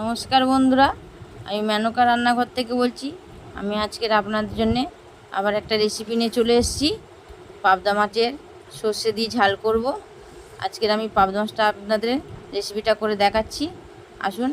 নমস্কার বন্ধুরা, আমি মেনকা রান্নাঘর থেকে বলছি। আমি আজকের আপনাদের জন্য আবার একটা রেসিপি নিয়ে চলে এসেছি। পাবদা মাছের সর্ষে দিয়ে ঝাল করব। আজকের আমি পাবদা মাছটা আপনাদের রেসিপিটা করে দেখাচ্ছি। আসুন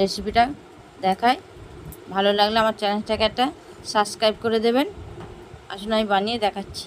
রেসিপিটা দেখাই। ভালো লাগলে আমার চ্যানেলটাকে একটা সাবস্ক্রাইব করে দেবেন। আসুন আমি বানিয়ে দেখাচ্ছি।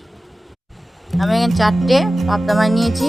আমি এখানে চারটে পাবদা মাছ নিয়েছি।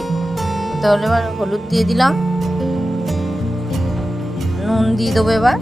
তাহলে এবার হলুদ দিয়ে দিলাম। নুন দিয়ে দেবো এবার।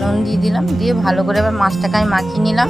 নুন দিয়ে দিলাম, দিয়ে ভালো করে এবার মাছটাকে আমি মাখিয়ে নিলাম।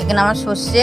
এখানে আমার সর্ষে,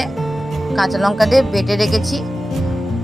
কাঁচা লঙ্কা দিয়ে বেটে রেখেছি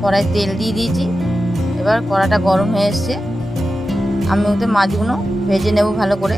কড়াই তেল দিয়ে দিয়েছি। এবার কড়াটা গরম হয়ে এসছে। আমি ওতে মাছগুলো ভেজে নেব ভালো করে।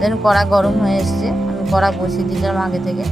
দেন কড়া গরম হয়ে এসছে। আমি কড়া বসিয়ে দিয়েছিলাম আগে থেকে।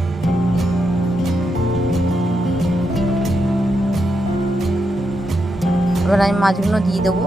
এবার আমি মাছগুলো দিয়ে দেবো।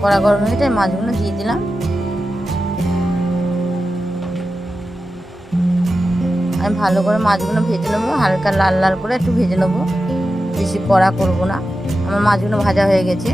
কড়া গরম হয়ে যায় মাছগুলো দিয়ে দিলাম। আমি ভালো করে মাছগুলো ভেজে নেব, হালকা লাল লাল করে একটু ভেজে নেব। বেশি কড়া করব না, আমার মাছগুলো ভাজা হয়ে গেছে।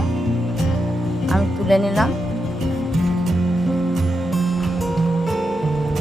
আমি তুলে নিলাম।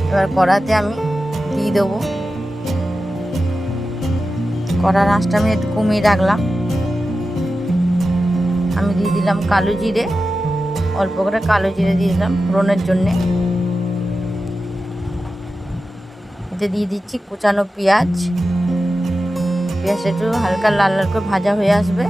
এবার কড়াতে আমি দিয়ে দেবো। কড়ার আঁচটা আমি একটু কমিয়ে রাখলাম। আমি দিয়ে দিলাম কালো জিরে, অল্প করে কালো জিরে দিয়ে দিলাম ফোড়নের জন্যে। এতে দিয়ে দিচ্ছি কুচানো পেঁয়াজ। পেঁয়াজ একটু হালকা লাল লাল করে ভাজা হয়ে আসবে।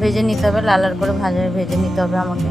ভেজে নিতে হবে, লাল লাল করে ভাজা ভেজে নিতে হবে আমাকে।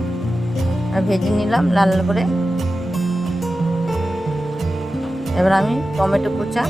আর ভেজে নিলাম লাল লাল করে। এবার আমি টমেটো কুচা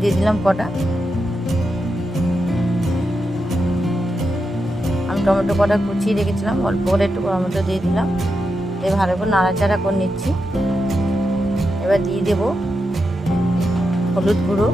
দিয়ে দিলাম কটা। টমেটো কটা কুচিয়ে রেখেছিলাম, অল্প করে একটু টমেটো দিয়ে দিলাম। দিয়ে ভালো করে নাড়াচাড়া করে নিচ্ছি। এবার দিয়ে দেব হলুদ গুঁড়ো,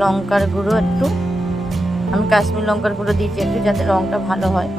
লঙ্কার গুঁড়ো একটু। আমি কাশ্মীর লঙ্কার গুঁড়ো দিয়েছি একটু যাতে রঙটা ভালো হয়।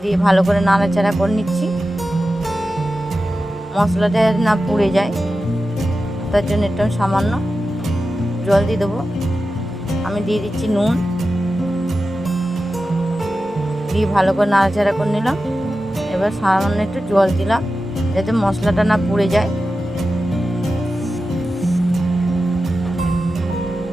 দিয়ে ভালো করে নাড়াচাড়া করে নিচ্ছি। মশলাটা না পুড়ে যায়, তার জন্য একটু সামান্য জল দিয়ে দেবো। আমি দিয়ে দিচ্ছি নুন। দিয়ে ভালো করে নাড়াচাড়া করে নিলাম। এবার সামান্য একটু জল দিলাম, যাতে মশলাটা না পুড়ে যায়।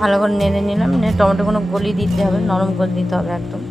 ভালো করে নেড়ে নিলাম। নিয়ে কোনো গলি দিতে হবে, নরম করে দিতে হবে একদম।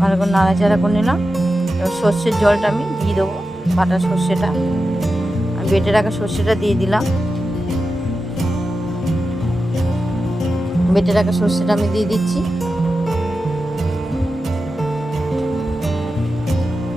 ভালো করে নাড়াচাড়া করে নিলাম। এবার সর্ষের জলটা আমি দিয়ে দেবো, বাটা সর্ষেটা। বেটে রাখা সর্ষেটা দিয়ে দিলাম। বেটে রাখা সর্ষেটা আমি দিয়ে দিচ্ছি।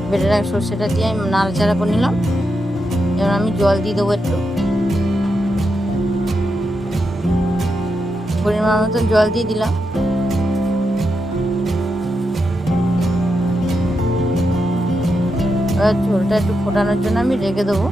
বেটে রাখা সর্ষেটা দিয়ে আমি নাড়াচাড়া করে নিলাম। এবার আমি জল দিয়ে দেবো একটু। পরিমাণ মতন জল দিয়ে দিলাম। এবার ঝোলটা একটু ফোটানোর জন্য আমি রেখে দেবো।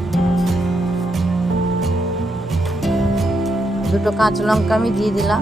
দুটো কাঁচা লঙ্কা আমি দিয়ে দিলাম।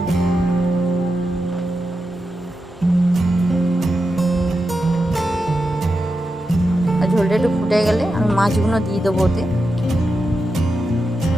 আর ঝোলটা একটু ফুটে গেলে আমি মাছগুলো দিয়ে দেবো ওতে।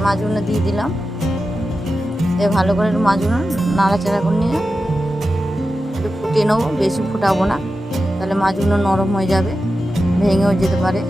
মাছগুলো দিয়ে দিলাম। দিয়ে ভালো করে একটু মাছগুলো নাড়াচাড়া করে নিয়ে একটু ফুটিয়ে নেব। বেশি ফুটাবো না, তাহলে মাছগুলো নরম হয়ে যাবে, ভেঙেও যেতে পারে।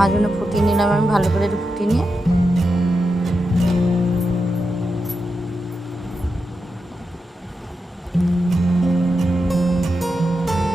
মাছগুলো ফুটিয়ে নিলাম, আমি ভালো করে একটু ফুটিয়ে নিয়ে।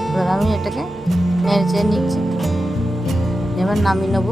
এবার আমি এটাকে নেড়ে নিচ্ছি। এবার নামিয়ে নেব।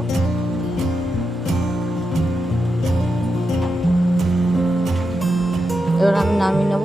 এবার আমি নামিয়ে নেব।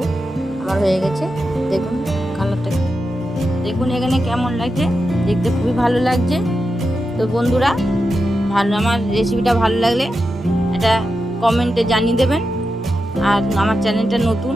আমার হয়ে গেছে। দেখুন কালারটা দেখুন এখানে কেমন লাগছে। দেখতে খুবই ভালো লাগছে। তো বন্ধুরা ভালো, আমার রেসিপিটা ভালো লাগলে এটা কমেন্টে জানিয়ে দেবেন। আর আমার চ্যানেলটা নতুন,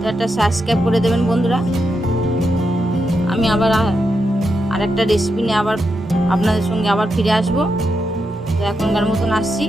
তো একটা সাবস্ক্রাইব করে দেবেন বন্ধুরা। আমি আবার আর একটা রেসিপি নিয়ে আবার আপনাদের সঙ্গে আবার ফিরে আসব। তো এখনকার মতন আসছি।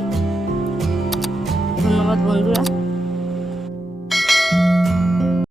ধন্যবাদ বন্ধুরা।